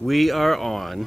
we are on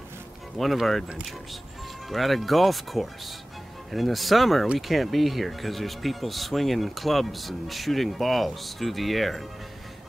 one of our adventures. We're at a golf course. And in the summer, we can't be here because there's people swinging clubs and shooting balls through the air. And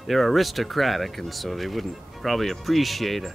they're aristocratic, and so they wouldn't probably appreciate a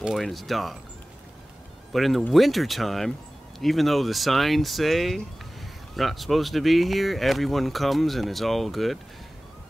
boy and his dog. But in the wintertime, even though the signs say not supposed to be here, everyone comes and it's all good.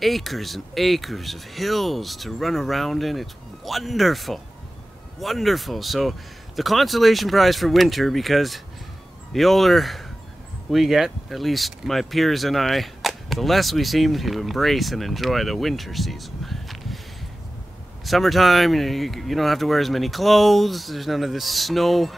Acres and acres of hills to run around in. It's wonderful. Wonderful. So the consolation prize for winter because the older we get, at least my peers and I, the less we seem to embrace and enjoy the winter season. Summertime, you, don't have to wear as many clothes, there's none of this snow.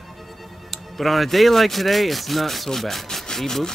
But on a day like today, it's not so bad. E boop.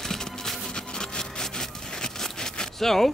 So,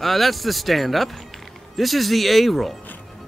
uh, that's the stand up. This is the A roll.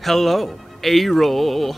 Hello, A roll.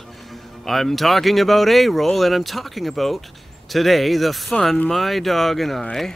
I'm talking about A roll, and I'm talking about today the fun my dog and I.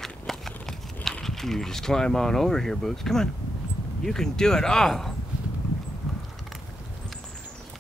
You just climb on over here, Boots. Come on. You can do it. Oh.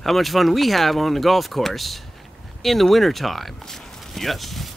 How much fun we have on the golf course in the wintertime. Yes.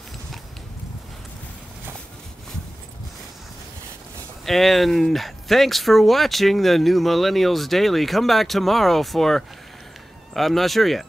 And thanks for watching the new Millennials Daily. Come back tomorrow for. I'm not sure yet.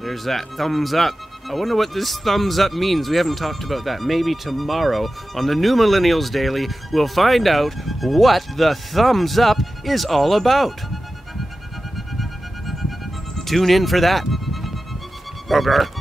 There's that thumbs up. I wonder what this thumbs up means. We haven't talked about that. Maybe tomorrow on the new Millennials Daily, we'll find out what the thumbs up is all about. Tune in for that. Bugger.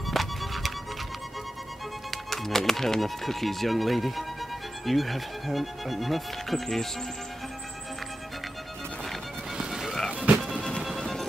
Had enough cookies, young lady. You have had enough cookies.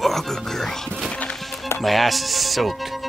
Oh, good girl. My ass is soaked.